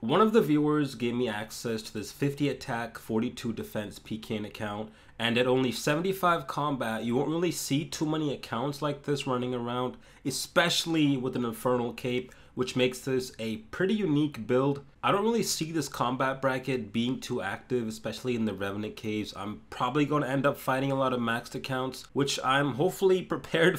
One of the viewers gave me access to this 50 attack, 42 defense PKing account, and at only 75 combat, you won't really see too many accounts like this running around, especially with an Infernal Cape, which makes this a pretty unique build. I don't really see this combat bracket being too active, especially in the Revenant Caves. I'm probably going to end up fighting a lot of maxed accounts, which I'm hopefully prepared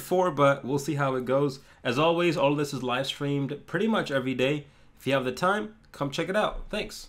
for, but we'll see how it goes. As always, all this is live streamed pretty much every day. If you have the time, come check it out. Thanks.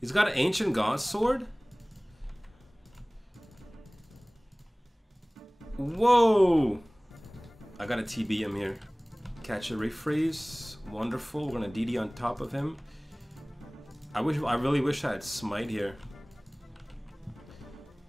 He's got an Ancient God sword? Whoa! I got a TB him here. Catch a refreeze. Wonderful. We're gonna DD on top of him. I wish I really wish I had smite here.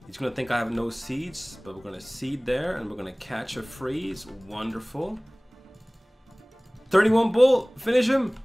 He's gonna think I have no seeds, but we're gonna seed there and we're gonna catch a freeze. Wonderful. 31 bolt, finish him.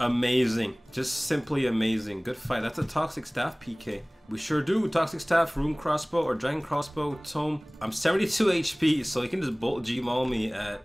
Amazing, just simply amazing. Good fight. That's a toxic staff PK. We sure do. Toxic Staff, Rune Crossbow, or Dragon Crossbow, Tome. I'm 72 HP, so he can just bolt G-Maul me at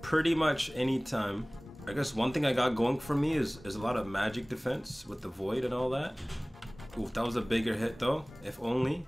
pretty much any time. I guess one thing I got going for me is, is a lot of magic defense with the Void and all that. Oof, that was a bigger hit though, if only.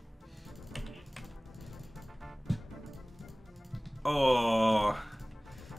Oh,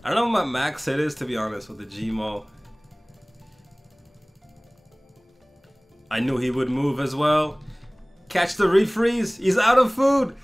I don't know what my max hit is to be honest with the G-Maul. I knew he would move as well. Catch the refreeze. He's out of food.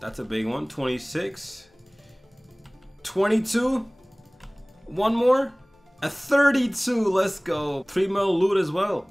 That's a big one. 26. 22. One more. A 32. Let's go. 3 mil loot as well.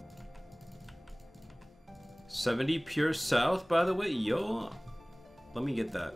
70 pure south, by the way. Yo. Let me get that.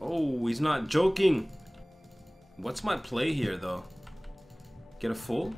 Oh, he's not joking. What's my play here, though? Get a full?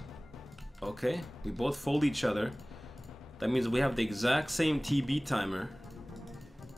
Okay. We both fold each other. That means we have the exact same TB timer.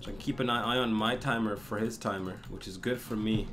So I can keep an eye on my timer for his timer, which is good for me.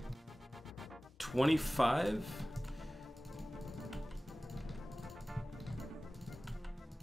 25?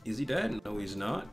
Is he dead? No, he's not.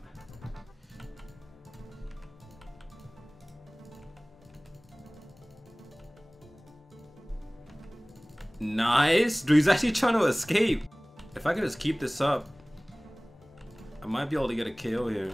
Nice! Dude, he's actually trying to escape. If I could just keep this up, I might be able to get a KO here.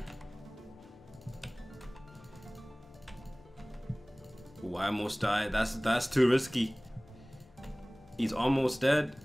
Ooh, I almost died. That's that's too risky. He's almost dead.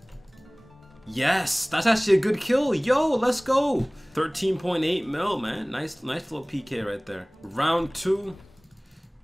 Yes, that's actually a good kill. Yo, let's go. 13.8 mil, man. Nice, nice little PK right there. Round two.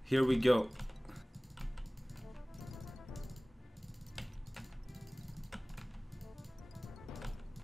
Here we go.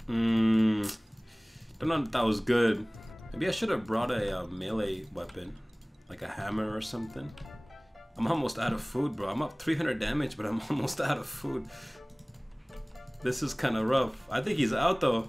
Mmm. Don't know if that was good. Maybe I should have brought a uh, melee weapon. Like a hammer or something. I'm almost out of food, bro. I'm up 300 damage, but I'm almost out of food. This is kind of rough. I think he's out, though.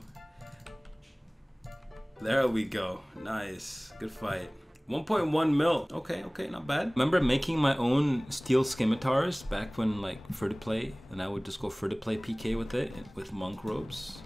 There we go. Nice. Good fight. 1.1 mil. Okay, okay, not bad. Remember making my own steel scimitars back when like free to play, and I would just go free to play PK with it with monk robes,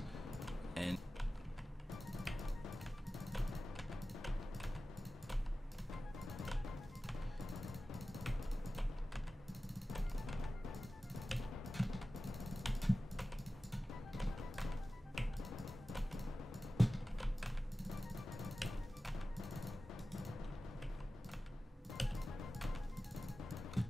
and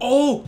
Oh!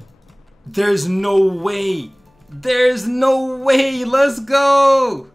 There's no way! There's no way! Let's go!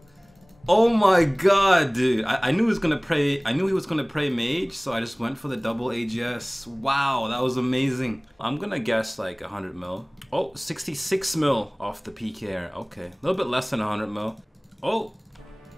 Oh my god, dude. I, I knew he was gonna pray I knew he was gonna pray mage, so I just went for the double AGS. Wow, that was amazing. I'm gonna guess like 100 mil. Oh, 66 mil off the PKR. Okay. A little bit less than 100 mil. Oh,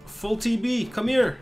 full TB. Come here.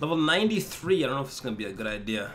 Level 93. I don't know if it's gonna be a good idea.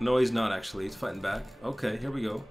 No, he's not actually. He's fighting back. Okay, here we go.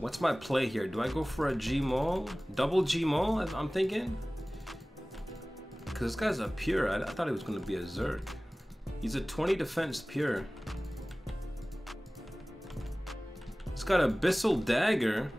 What's my play here? Do I go for a G-Maul? Double G-Maul, I'm thinking? Because this guy's a pure. I, I thought he was going to be a Zerg. He's a 20 defense pure. He's got a Abyssal Dagger.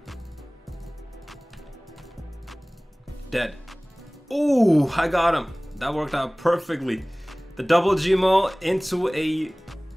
Dead. Ooh, I got him. That worked out perfectly. The double G-Maul into a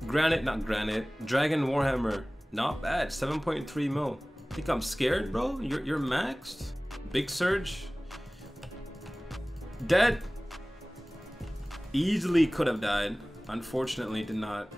granite, not granite, Dragon Warhammer. Not bad, 7.3 mil. Think I'm scared, bro? You're, you're maxed? Big Surge? Dead. Easily could have died. Unfortunately, did not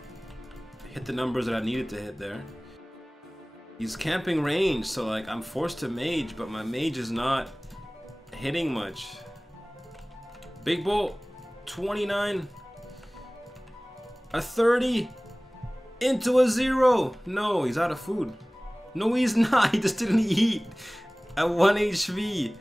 hit the numbers that I needed to hit there. He's camping range, so like I'm forced to mage, but my mage is not hitting much. Big Bull, 29. A 30 into a zero. No, he's out of food. No, he's not. He just didn't eat at 1 HP.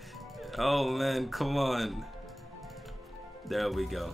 Oh man, come on. There we go.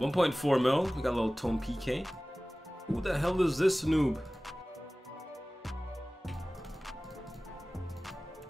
1.4 mil. We got a little Tome PK. Who the hell is this noob?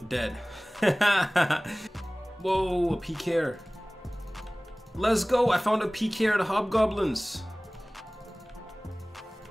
Dead. Whoa, a PK. Let's go. I found a PK at Hobgoblins.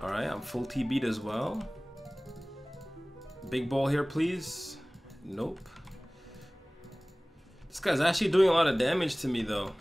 Alright, I'm full TB'd as well. Big ball here, please. Nope. This guy's actually doing a lot of damage to me, though.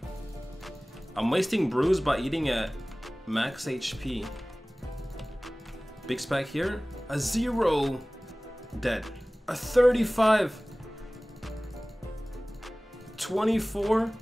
I'm wasting brews by eating at max HP. Big spec here. A zero. Dead. A 35. 24.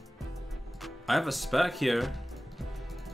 I have a spec here.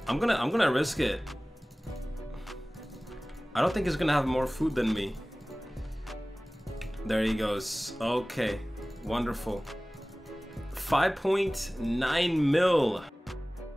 I'm gonna I'm gonna risk it. I don't think he's gonna have more food than me. There he goes. Okay. Wonderful. 5.9 mil.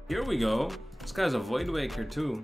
Here we go. This guy's a Void Waker too.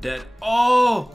Dead. Oh!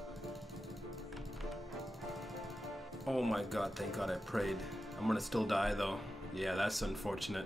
Oh my god, thank god I prayed. I'm gonna still die though. Yeah, that's unfortunate.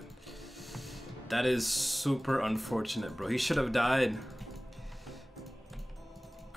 That is super unfortunate, bro. He should have died.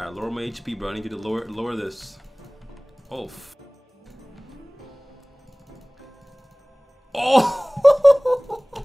Alright, lower my HP, bro. I need you to lower lower this. Oh. Oh!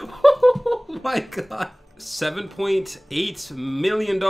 oh my god. $7.8 million.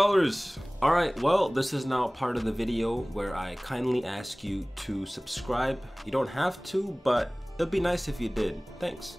All right, well, this is now part of the video where I kindly ask you to subscribe. You don't have to, but it'd be nice if you did. Thanks.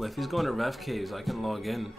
Well, if he's going to Rev Caves, I can log in.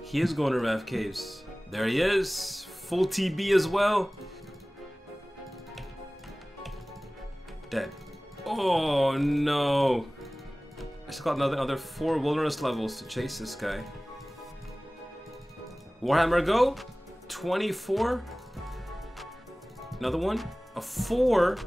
He is going to Rev Caves. There he is. Full TB as well. Dead. Oh no. I still got another, another four wilderness levels to chase this guy. Warhammer go. 24. Another one. A four.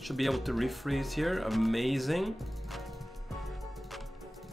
Should be able to refreeze here. Amazing.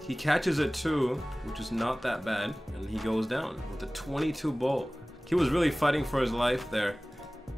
He catches it too, which is not that bad. And he goes down with a 22 bolt. He was really fighting for his life there.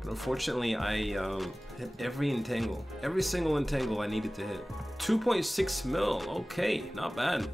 But unfortunately, I um, hit every entangle. Every single entangle I needed to hit. 2.6 mil. Okay, not bad.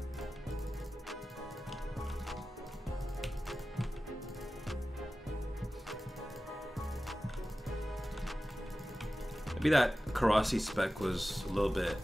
Maybe that Karasi spec was a little bit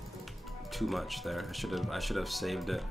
too much there. I should have I should have saved it.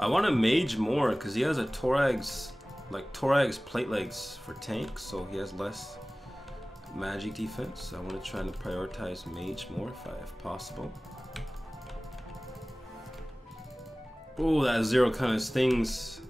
I want to mage more because he has a Torag's like Torag's plate legs for tanks, so he has less magic defense. I want to try to prioritize mage more if, I, if possible. Oh, that zero kind of stings.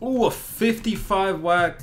Oh, a 55 whack.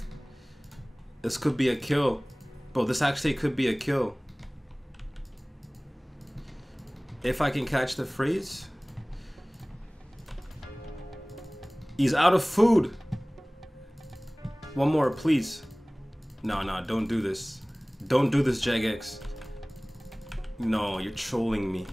This could be a kill. Bro, this actually could be a kill. If I can catch the freeze. He's out of food. One more, please. No, no, don't do this. Don't do this, Jagex. No, you're trolling me.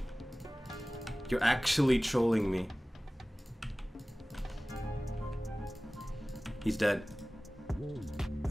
You're actually trolling me. He's dead.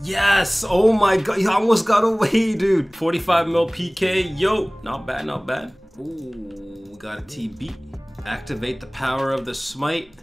Yes! Oh my god, he almost got away, dude. 45 mil PK. Yo, not bad, not bad. Ooh, got a TB. Activate the power of the smite.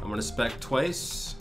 I'm gonna spec twice.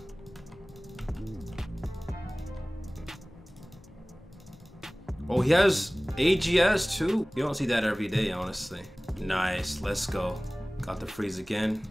Oh, he has AGS too? You don't see that every day, honestly. Nice, let's go. Got the freeze again.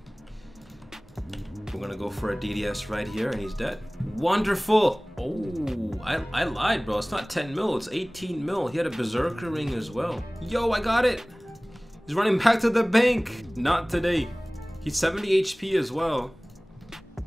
We're gonna go for a DDS right here and he's dead. Wonderful! Oh, I, I lied, bro. It's not 10 mil, it's 18 mil. He had a Berserker ring as well. Yo, I got it! He's running back to the bank. Not today. He's 70 HP as well.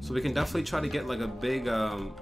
So we can definitely try to get like a big, um,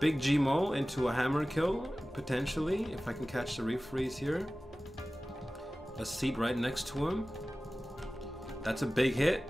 big G-Maul into a hammer kill, potentially, if I can catch the refreeze here. A seat right next to him. That's a big hit.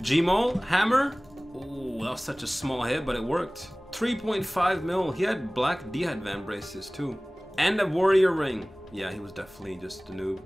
G-Maul, hammer. Ooh, that was such a small hit, but it worked. 3.5 mil. He had black D-Hide Vambraces too. And a warrior ring. Yeah, he was definitely just a noob.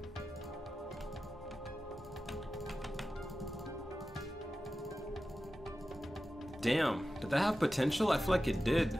Damn, did that have potential? I feel like it did.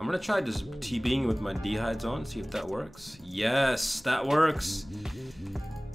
I'm gonna try just TBing with my D-Hides on, see if that works. Yes, that works.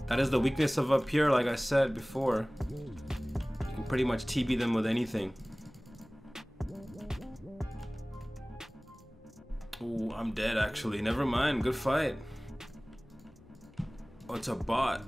That is the weakness of up here, like I said before. You can pretty much TB them with anything. Ooh, I'm dead actually. Never mind, good fight. Oh, it's a bot.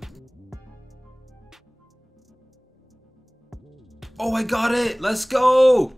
Oh, I got it! Let's go!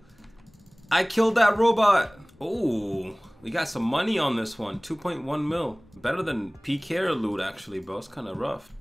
I killed that robot! Oh, we got some money on this one. 2.1 mil. Better than PK loot actually, bro. It's kind of rough.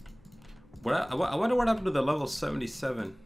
I, I wonder what happened to the level 77.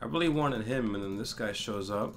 I really wanted him, and then this guy shows up.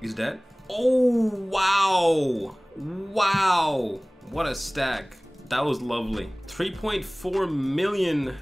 He's dead? Oh, wow! Wow! What a stack. That was lovely. 3.4 million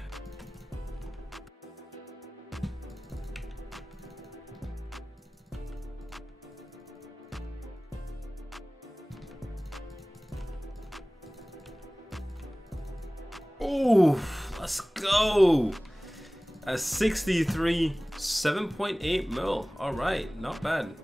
A 63, 7.8 mil. All right, not bad.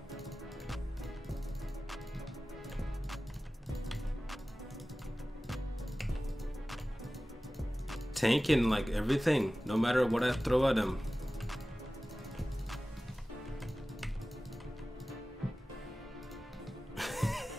Tanking like everything, no matter what I throw at him.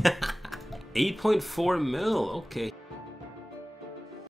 Eight point four mil. Okay.